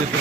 出てる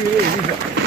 いいじゃん。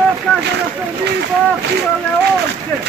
Dokaže da mi poštivale ovce!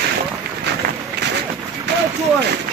Tako je! Idu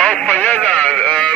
Alfa 1,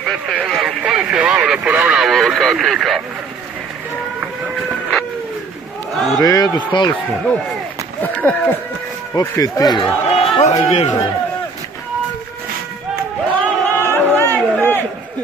BC 1, usporite malo da poravnamo sa TK. U redu, stali smo. Opet ti,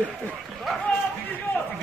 evo. Aj vježba.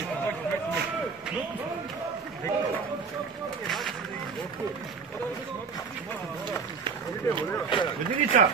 Jedinica,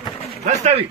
nastavi!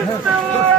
Idemo,